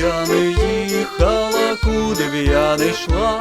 я не їхала, куди б я не йшла,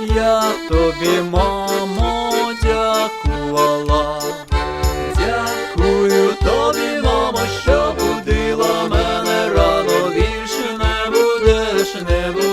я тобі, мамо, дякувала. Дякую тобі, мамо, що будила мене рано, більше не будеш, не будеш.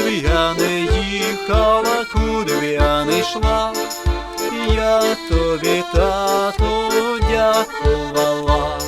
Б я не їхала, куди б я не йшла, я тобі, тату, дякувала.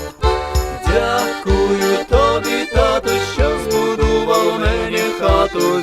Дякую тобі, тату, що збудував мені хату,